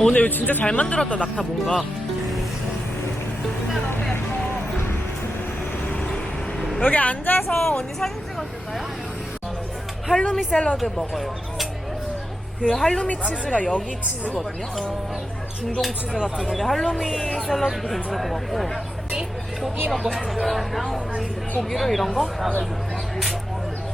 오늘 이거 진짜 잘 만들었다 낙타 뭔가 여기 앉아서 언니 사진 찍어줄까요? 할로미 샐러드 먹어요 그 할로미 치즈가 여기 치즈거든요 중동 치즈 같은 건데 할로미 샐러드도 괜찮을 것 같고 고기 먹고 싶어요. 고기를 이런 거?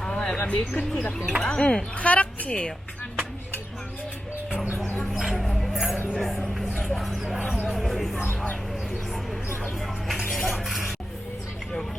아, 약간 밀크티 같은 거야? 응 카라키예요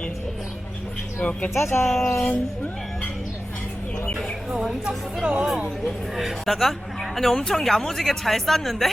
여기 이렇게 짜잔 어, 엄청 부드러워. 나가? 아니 엄청 야무지게 잘 쌌는데?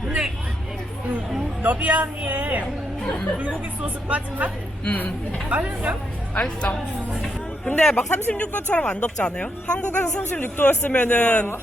근데 음, 너비아니에 불고기 소스 빠진 맛? 응. 맛있어요? 맛있어. 근데 막 36도처럼 안 덥지 않아요? 한국에서 36도였으면은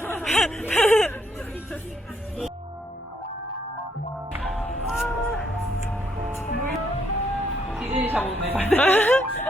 디즈니 샵 오네.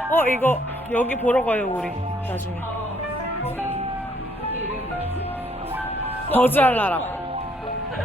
어 이거 여기 보러 가요 우리 나중에 버즈알라라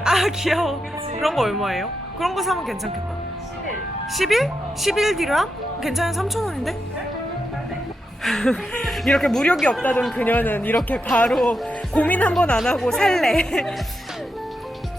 아 귀여워 그런 거 얼마예요? 그런 거 사면 괜찮겠다 11? 11 디람? 괜찮은 3,000원인데? 이렇게 무력이 없다던 그녀는 이렇게 바로 고민 한 번 안 하고 살래.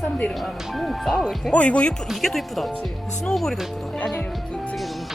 쌈디를 오, 싸워, 이렇게? 어 이거 이쁘, 이게 더 이쁘다. 스노우볼이 더 이쁘다. 아니, 이렇게 두, 두개 너무.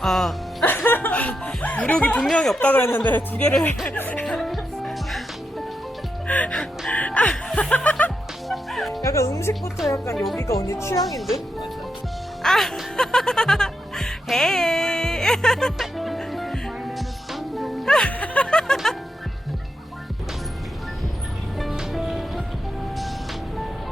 아. 무력이 분명히 없다 그랬는데 두 개를. 약간 음식부터 약간 여기가 언니 취향인 듯? 아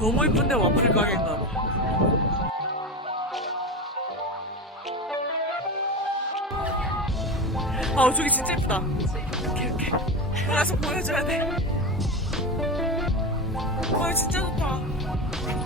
너무 이쁜데 와플 가게인가 봐. 아 저기 진짜 예쁘다. 오케이 오케이. 가서 보여줘야 돼. 어 진짜 좋다.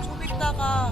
좀 이따가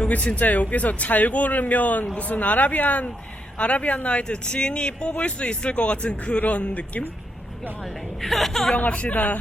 여기 진짜 여기서 잘 고르면 무슨 아라비안 아라비안 나이트 진이 뽑을 수 있을 것 같은 그런 느낌? 구경할래. 구경합시다.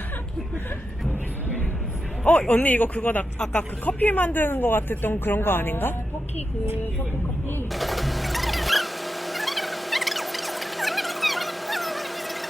어, 언니 이거 그거다. 아까 그 커피 만드는 거 같았던 그런 거 아닌가? 터키 그, 터키 커피.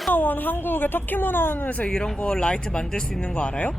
문화원 한국의 터키 문화원에서 이런 거 라이트 만들 수 있는 거 알아요?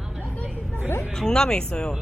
강남에 있어요.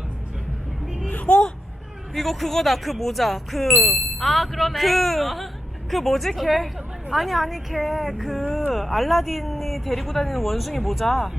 어? 이거 그거다. 그 모자. 그, 아, 그러네. 그, 그 뭐지 걔? 아니 아니 걔 그 알라딘이 데리고 다니는 원숭이 모자.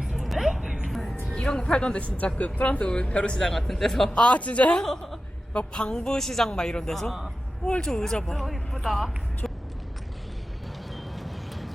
이런 거 팔던데, 진짜 그 프랑스 벼루시장 같은 데서. 아 진짜요? 막 방부 시장 막 이런 데서? 어. 헐저 의자 봐. 너무 이쁘다.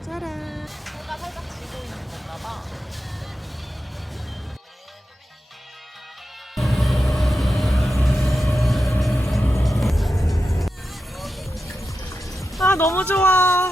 짜란. 아 너무 좋아.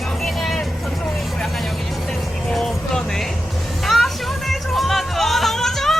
여기는 전통이고 약간 여기는 현대 느낌. 어 그러네. 아 시원해 좋아. 좋아. 어, 너무 좋아.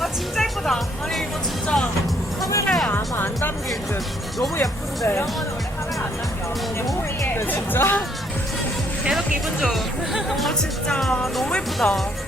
아 진짜 예쁘다. 아니 이거 진짜 카메라에 아마 안 담길 듯. 너무 예쁜데. 영어는 원래 카메라 안 남겨. 너무 예쁜데 진짜. 계속 기분 좋음. 어 진짜 너무 예쁘다.